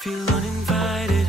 Feel uninvited,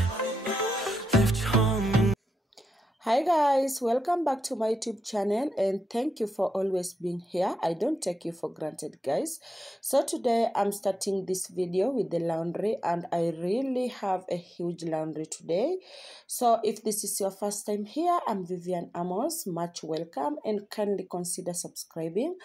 Guys, welcome back to my YouTube channel and thank you for always being here. I don't take you for granted guys. So today I'm starting this video with the laundry and I really have a huge laundry today. So if this is your first time here, I'm Vivian Amos. Much welcome and kindly consider subscribing.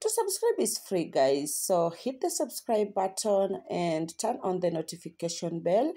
To subscribe is free guys. So hit the subscribe button and turn on the notification bell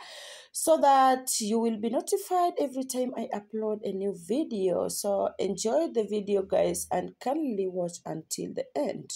so that you will be notified every time I upload a new video. So enjoy the video, guys, and kindly watch until the end.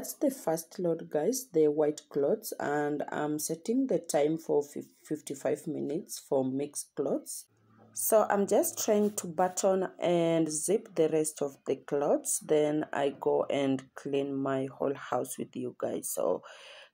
That's the first load, guys, the white clothes, and I'm setting the time for 55 minutes for mixed clothes. So I'm just trying to button and zip the rest of the clothes. Then I go and clean my whole house with you guys. So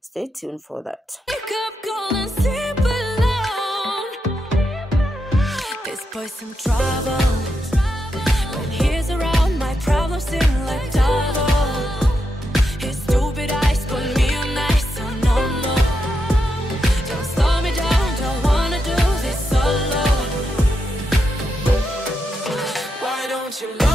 stay tuned for that. Boy's some trouble.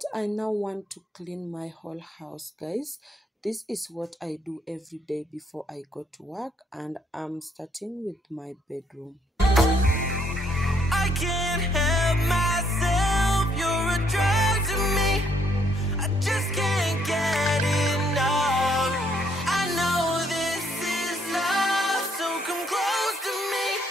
That, I now want to clean my whole house, guys. This is what I do every day before I go to work, and I'm starting with my bedroom.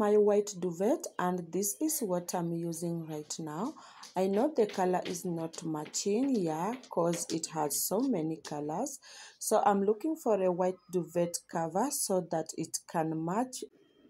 My white duvet, and this is what I'm using right now. I know the color is not matching, yeah, because it has so many colors. So I'm looking for a white duvet cover so that it can match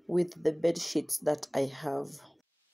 with the bed sheets that I have.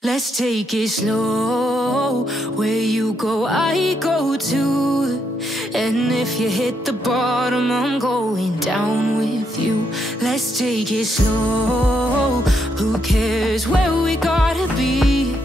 Let's take it slow. Where you go, I go too. And if you hit the bottom, I'm going down with you. Let's take it slow. Who cares where we gotta be?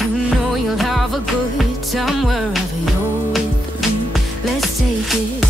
You know you'll have a good time wherever you're with me. Let's take it.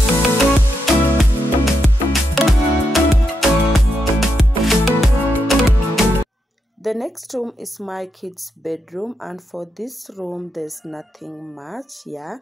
The next room is my kids' bedroom, and for this room, there's nothing much, yeah,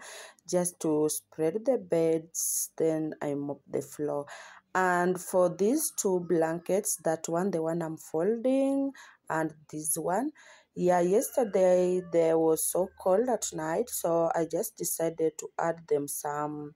just to spread the beds, then I mop the floor. And for these two blankets, that one, the one I'm folding, and this one, yeah, yesterday there was so cold at night, so I just decided to add them some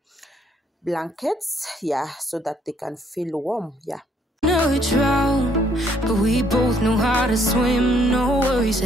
blankets, yeah, so that they can feel warm, yeah. Never drown, but we both know how to swim. No worries.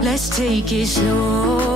Let's take it slow.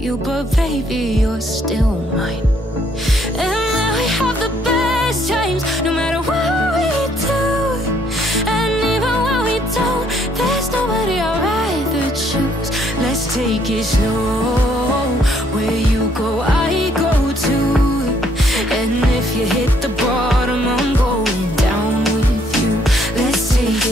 you, but baby, you're still mine. And now we have the best times, no matter what.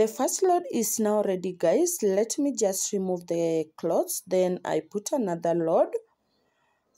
the first load is now ready guys. Let me just remove the clothes then i put another load.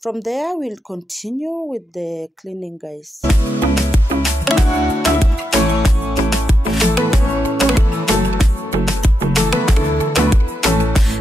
From there we'll continue with the cleaning guys.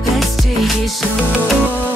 Let's take it slow.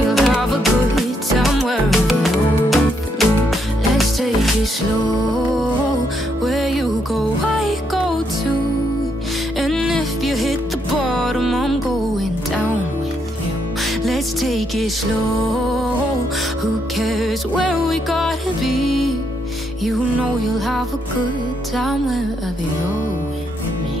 good time wherever you're with me.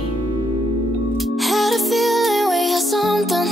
Had a feeling we had something.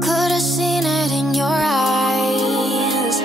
Could have seen it in your eyes.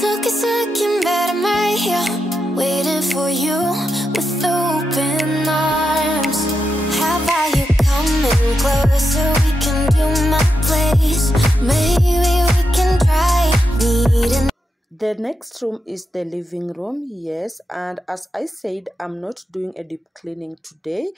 Took a second, but I'm right here, waiting for you with open arms. How about you coming closer? We can do my place. Maybe we can try meeting the next room is the living room yes and as i said i'm not doing a deep cleaning today.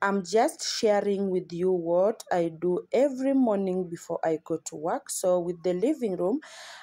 I'm just sharing with you what i do every morning before i go to work. So with the living room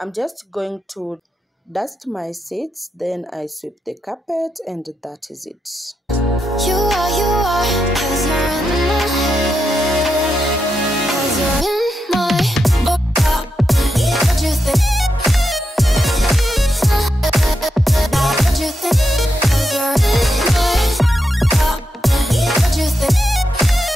i'm just going to dust my seats then i sweep the carpet and that is it. You are you are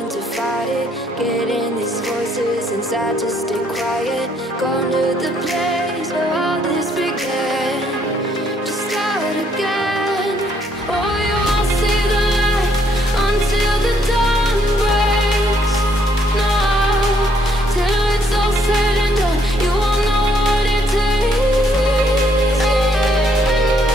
trying to fight it. Getting these voices inside to stay quiet. Going to the place where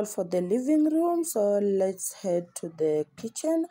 all for the living room. So let's head to the kitchen.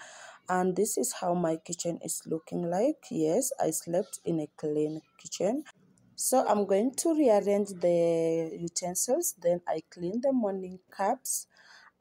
And this is how my kitchen is looking like. Yes i slept in a clean kitchen. So i'm going to rearrange the utensils. Then i clean the morning cups.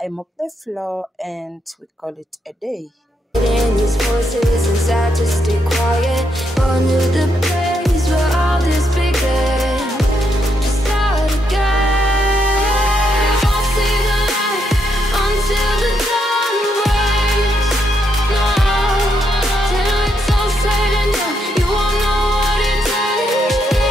I mop the floor and we call it a day.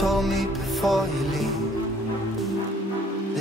told me before you leave.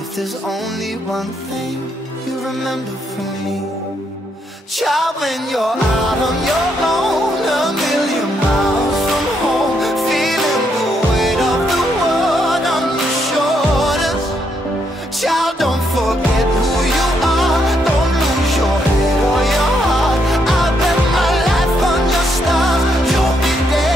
If there's only one thing you remember from me Child, when you're out on your own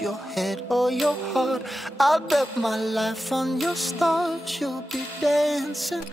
your head or your heart. I bet my life on your stars. You'll be dancing,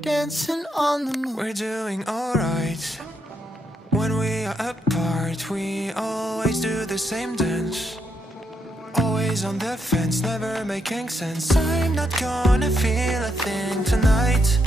dancing on the moon. We're doing alright. When we are apart, we always do the same dance. Always on the fence, never making sense. I'm not gonna feel a thing tonight.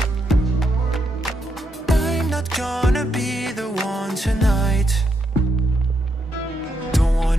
I'm not gonna be the one tonight.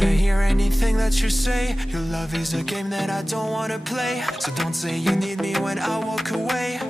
Wanna hear anything that you say. Your love is a game that I don't wanna play. So don't say you need me when I walk away.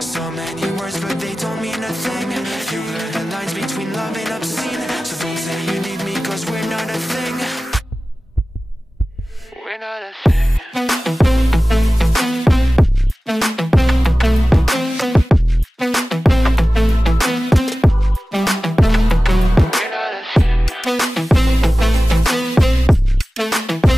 So many words, but they don't mean a thing. You blur the lines between love and obscene. So don't say you need me, cause we're not a thing.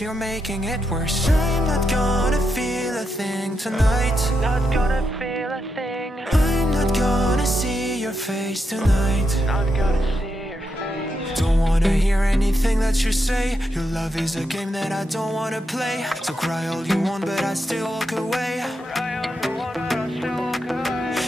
You're making it worse. I'm not gonna feel a thing tonight. Not gonna feel a thing. I'm not gonna see your face tonight. Not gonna see. Don't wanna hear anything that you say. Your love is a game that I don't wanna play. So cry all you want, but I still walk away.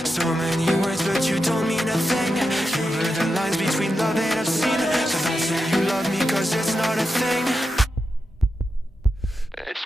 So many words, but you don't mean a thing. You blur the lines between love and obscene. So don't say you love me, cause it's not a thing.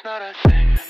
Not a thing.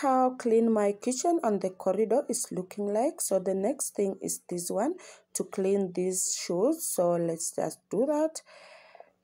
How clean my kitchen on the corridor is looking like. So the next thing is this one to clean these shoes. So let's just do that.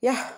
Yeah.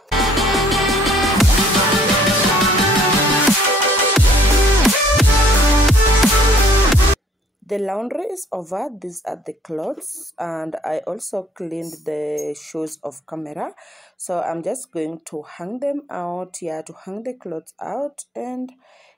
The laundry is over. These are the clothes, and I also cleaned the shoes of camera. So I'm just going to hang them out. Yeah, to hang the clothes out, and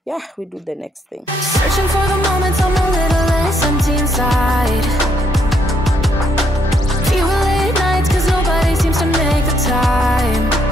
yeah, we do the next thing. Searching for the moments I'm a little less empty inside. Fewer late nights, cause nobody seems to make the time.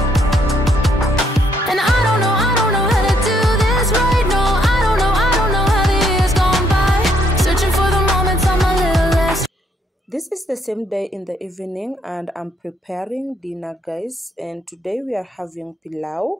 This is the same day in the evening, and I'm preparing dinner, guys. And today we are having pilau.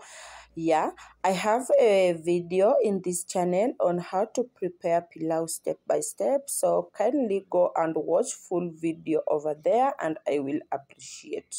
Yeah, I have a video in this channel on how to prepare pilau step by step. So kindly go and watch full video over there, and I will appreciate.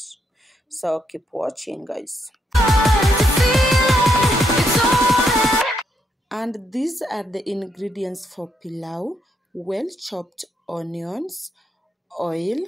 So keep watching, guys. And these are the ingredients for pilau well chopped onions, oil,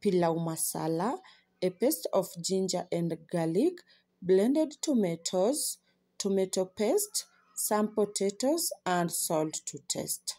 pilau masala, a paste of ginger and garlic, blended tomatoes, tomato paste, some potatoes and salt to taste.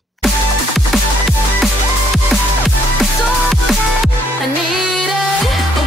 I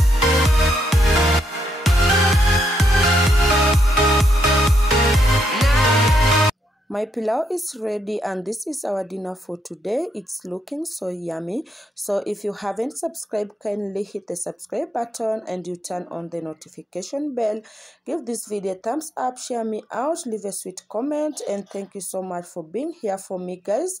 pilau is ready and this is our dinner for today. It's looking so yummy. So if you haven't subscribed, kindly hit the subscribe button and you turn on the notification bell. Give this video a thumbs up, share me out, leave a sweet comment and thank you so much for being here for me guys.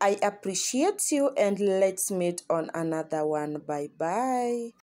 I appreciate you and let's meet on another one. Bye bye.